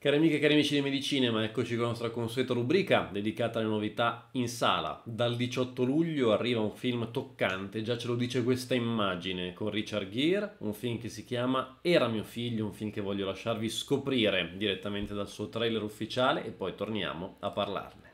Cari amiche e cari amici di Medicinema, eccoci con la nostra consueta rubrica dedicata alle novità in sala. Dal 18 luglio arriva un film toccante, già ce lo dice questa immagine, con Richard Gere, un film che si chiama Era mio figlio, un film che voglio lasciarvi scoprire direttamente dal suo trailer ufficiale e poi torniamo a parlarne.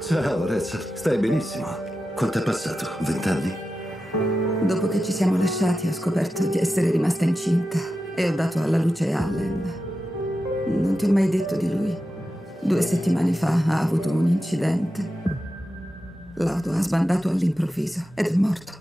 Ciao Reza, stai benissimo. Quanto è passato? Vent'anni? Dopo che ci siamo lasciati ho scoperto di essere rimasta incinta e ho dato alla luce Allen. Non ti ho mai detto di lui. Due settimane fa ha avuto un incidente. L'auto ha sbandato all'improvviso ed è morto.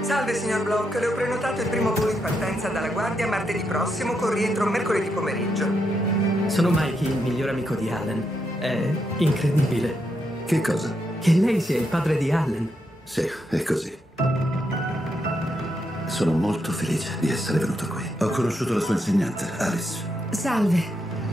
Salve signor Bloch, le ho prenotato il primo volo in partenza dalla Guardia martedì prossimo con rientro mercoledì pomeriggio. Sono Mikey, il miglior amico di Allen. È incredibile. Che cosa? Che lei sia il padre di Allen. Sì, è così. Sono molto felice di essere venuto qui. Ho conosciuto la sua insegnante, Alice. Salve.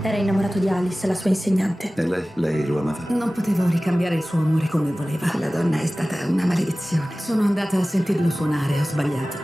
Era innamorato di Alice, la sua insegnante. E lei? Lei lo amava? Non potevo ricambiare il suo amore come voleva. Quella donna è stata una maledizione. Sono andata a sentirlo suonare, ho sbagliato.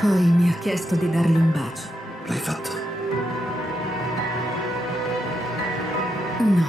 Poi mi ha chiesto di dargli un bacio. L'hai fatto? No,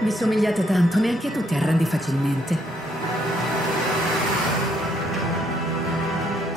vi somigliate tanto, neanche tu ti arrendi facilmente.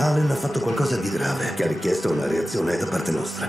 Allen ha fatto qualcosa di grave che ha richiesto una reazione da parte nostra.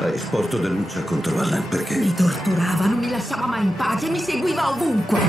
Hai sporto denuncia contro Allen perché? Mi torturava, non mi lasciava mai in pace, mi seguiva ovunque.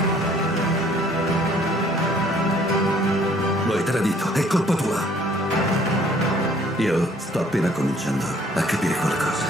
Lo hai tradito, è colpa tua. Io sto appena cominciando a capire qualcosa.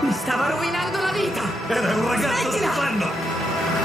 Mi stava rovinando la vita. Era un ragazzo Smettila! stupendo!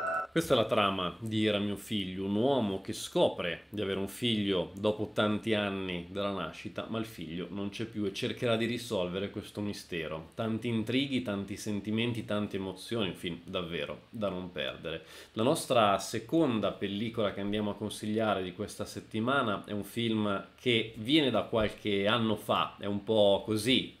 Questa è la trama di Era mio figlio, un uomo che scopre di avere un figlio dopo tanti anni dalla nascita, ma il figlio non c'è più e cercherà di risolvere questo mistero. Tanti intrighi, tanti sentimenti, tante emozioni, un film davvero da non perdere. La nostra seconda pellicola che andiamo a consigliare di questa settimana è un film che viene da qualche anno fa, è un po' così,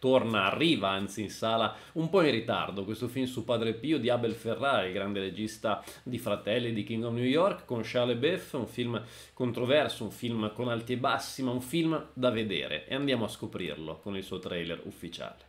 torna, arriva anzi in sala un po' in ritardo. Questo film su Padre Pio di Abel Ferrari, il grande regista di Fratelli di King of New York con Charles Beff, un film controverso, un film con alti e bassi, ma un film da vedere. E andiamo a scoprirlo con il suo trailer ufficiale.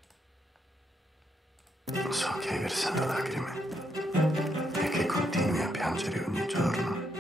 So che hai versato lacrime e che continui a piangere ogni giorno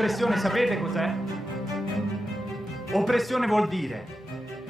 Oppressione sapete cos'è? Oppressione vuol dire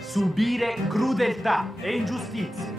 subire crudeltà e ingiustizie,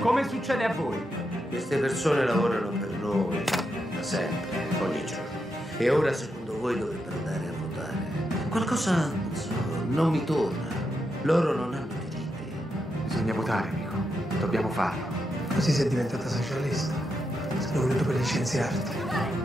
come succede a voi. Queste persone lavorano per noi da sempre, ogni giorno. E ora, secondo voi, dovrebbero andare a votare. Qualcosa, non so, non mi torna. Loro non hanno diritti. Bisogna votare, amico. Dobbiamo farlo. Così sei diventata socialista. Sono venuto per licenziarti.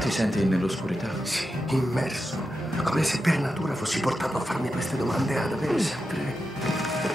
Ti senti nell'oscurità? Sì, immerso, come se per natura fossi portato a farmi queste domande ad avere sempre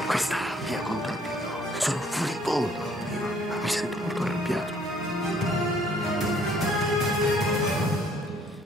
questa rabbia contro Dio. Sono furibondo, io mi sento molto arrabbiato.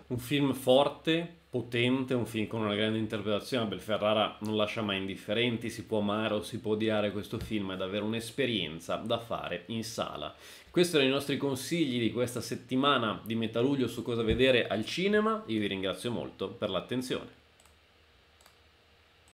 Un film forte, potente, un film con una grande interpretazione. Abel Ferrara non lascia mai indifferenti, si può amare o si può odiare questo film, è davvero un'esperienza da fare in sala. Questi erano i nostri consigli di questa settimana di metà luglio su cosa vedere al cinema. Io vi ringrazio molto per l'attenzione.